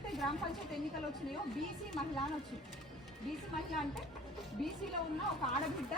ఎప్పుడైతే గ్రామ పంచాయతీ ఎన్నికలు వచ్చినాయో బీసీ మహిళ అని వచ్చింది. బీసీ మహిళ అంటే బీసీలో ఉన్న ఒక ఆడబిడ్డ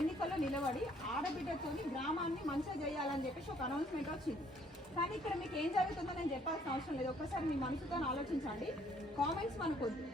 ఎన్నికల్లో నిలబడి ఆడబిడ్డతోని గ్రామాన్ని మంచిగా చేయాలని చెప్పేసి ఒక అనౌన్స్మెంట్ వచ్చింది. కానీ ఇక్కడ మీకు ఏం జరుగుతుందో నేను చెప్పాల్సిన అవసరం లేదు. ఒక్కసారి మీ మనసుతో ఆలోచించండి. కామెంట్స్ మనకొద్దు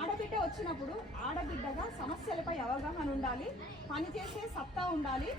ఆడబిడ్డ వచ్చినప్పుడు ఆడబిడ్డగా సమస్యలపై అవగాహన ఉండాలి పనిచేసే సత్తా ఉండాలి.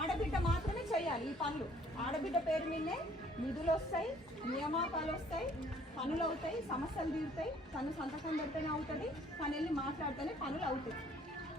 ఆడబిడ్డ మాత్రమే చేయాలి ఈ పనులు. ఆడబిడ్డ పేరు మీదనే నిధులు వస్తాయి నియామకాలు వస్తాయి పనులు అవుతాయి సమస్యలు తీరుతాయి. తను సంతకం పెడితేనే అవుతుంది తను వెళ్ళి మాట్లాడితేనే పనులు అవుతాయి.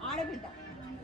ఆడబిడ్డ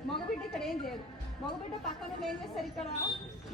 మగబిడ్డ ఇక్కడ ఏం చేయదు. మగబిడ్డ పక్కన ఏం చేస్తారు ఇక్కడ?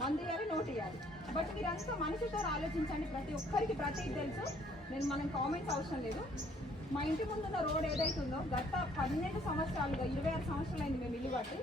మందు ఇవ్వాలి నోటు ఇవ్వాలి బట్ మీరంతా మనిషితో ఆలోచించండి. ప్రతి ఒక్కరికి ప్రతి తెలుసు. నేను మనం కామెంట్స్ అవసరం లేదు. మా ఇంటి ముందున్న రోడ్ ఏదైతే ఉందో గత పన్నెండు సంవత్సరాలుగా ఇరవై ఆరు సంవత్సరాలు అయింది మేము ఇల్లు బట్టి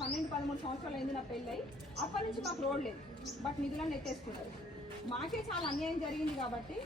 పన్నెండు పదమూడు సంవత్సరాలు అయింది నా పెళ్ళై. అప్పటి నుంచి మాకు రోడ్ లేదు బట్ నిధులను ఎత్తేసుకున్నారు. మాకే చాలా అన్యాయం జరిగింది కాబట్టి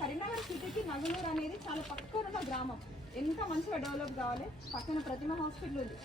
కరీంనగర్ సిటీకి నగలూరు అనేది చాలా పక్కనున్న గ్రామం. ఎంత మంచిగా డెవలప్ కావాలి? పక్కన ప్రతిమ హాస్పిటల్ ఉంది.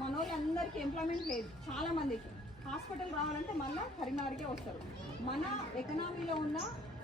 మన అందరికీ ఎంప్లాయ్మెంట్ లేదు చాలా మందికి. హాస్పిటల్ రావాలంటే మళ్ళీ కరీంనగర్కే వస్తారు. మన ఎకనామీలో ఉన్న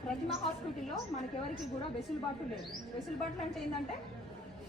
ప్రతిమ హాస్పిటల్లో మనకెవరికి కూడా వెసులుబాటు లేదు. వెసులుబాటు అంటే ఏంటంటే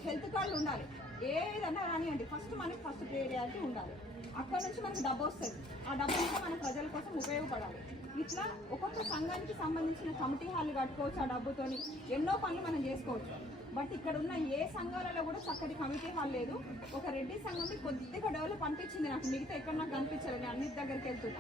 హెల్త్ కార్డులు ఉండాలి. ఏదన్నా రానియండి ఫస్ట్ మనకి ఫస్ట్ ప్రియారిటీ ఉండాలి. అక్కడ నుంచి మనకు డబ్బు వస్తుంది. ఆ డబ్బు నుంచి మన ప్రజల కోసం ఉపయోగపడాలి. ఇట్లా ఒక్కొక్క సంఘానికి సంబంధించిన కమిటీ హాల్ కట్టుకోవచ్చు ఆ డబ్బుతోని. ఎన్నో పనులు మనం చేసుకోవచ్చు. బట్ ఇక్కడ ఉన్న ఏ సంఘాలలో కూడా చక్కటి కమిటీ హాల్ లేదు. ఒక రెడ్డి సంఘం కొద్దిగా డెవలప్ అనిపించింది నాకు. మిగతా ఎక్కడ నాకు కనిపించలేదు. అన్నిటి దగ్గరికి వెళ్తున్నా.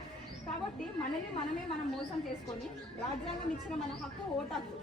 కాబట్టి మనల్ని మనమే మనం మోసం చేసుకొని రాజ్యాంగం ఇచ్చిన మన హక్కు ఓటు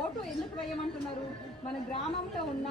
ఓటు ఎందుకు వేయమంటున్నారు? మన గ్రామంలో ఉన్న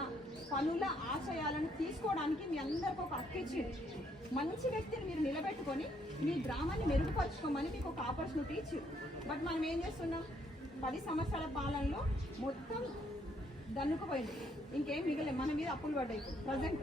పనుల ఆశయాలను తీసుకోవడానికి మీ అందరికీ ఒక హక్కు ఇచ్చింది. మంచి వ్యక్తిని మీరు నిలబెట్టుకొని మీ గ్రామాన్ని మెరుగుపరుచుకోమని మీకు ఒక ఆపర్చునిటీ ఇచ్చింది. బట్ మనం ఏం చేస్తున్నాం? పది సంవత్సరాల పాలనలో మొత్తం దన్నుకుపోయింది. ఇంకేం మిగలే మన మీద అప్పులు పడ్డాయి. ప్రజెంట్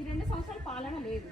ఈ రెండు సంవత్సరాల పాలన లేదు.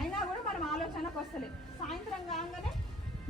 అయినా కూడా మనం ఆలోచనకు వస్తలేదు. సాయంత్రం కాగానే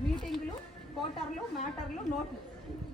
మీటింగులు కోటర్లు మ్యాటర్లు నోట్లు.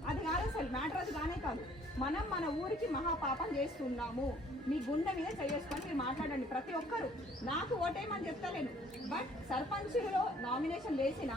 అది కాదు అసలు మ్యాటర్ అది కానే కాదు. మనం మన ఊరికి మహాపాపం చేస్తున్నాము. మీ గుండె మీద చేసుకొని మీరు మాట్లాడండి. ప్రతి ఒక్కరు. నాకు ఓటేమని చెప్తలేను. బట్ సర్పంచులో నామినేషన్ వేసిన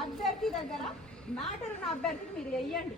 అభ్యర్థి దగ్గర మ్యాటర్ ఉన్న అభ్యర్థికి మీరు వెయ్యండి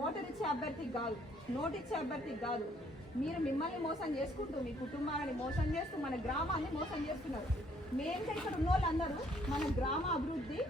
ఓటర్ ఇచ్చే అభ్యర్థికి కాదు. నోటిచ్చే అభ్యర్థికి కాదు. మీరు మిమ్మల్ని మోసం చేసుకుంటూ మీ కుటుంబాలని మోసం చేస్తూ మన గ్రామాన్ని మోసం చేస్తున్నారు. మేము ఇక్కడ ఉన్న వాళ్ళందరూ మన గ్రామ అభివృద్ధి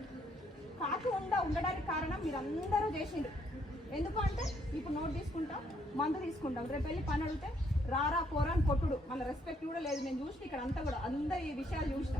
కాకుండా ఉండడానికి కారణం మీరందరూ చేసిండ్రు. ఎందుకంటే ఇప్పుడు నోట్ తీసుకుంటాం మందు తీసుకుంటాం. రేపు వెళ్ళి పని అడిగితే రారా పోరా అని కొట్టుడు. మన రెస్పెక్ట్ కూడా లేదు. నేను చూసిన ఇక్కడ అంతా కూడా. అందరు ఈ విషయాలు చూసిన.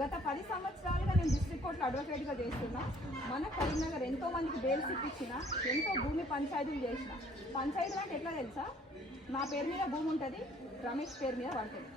గత పది సంవత్సరాలుగా నేను డిస్ట్రిక్ట్ కోర్టులో అడ్వకేట్గా చేస్తున్నా. మన కరీంనగర్ ఎంతో మందికి బెయిల్స్ ఇప్పించిన ఎంతో భూమి పంచాయతీలు చేసిన. పంచాయతీ అంటే ఎట్లా తెలుసా? నా పేరు మీద భూమి ఉంటుంది రమేష్ పేరు మీద పడుతుంది.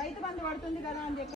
రైతు బంధు పడుతుంది కదా అని చెప్పి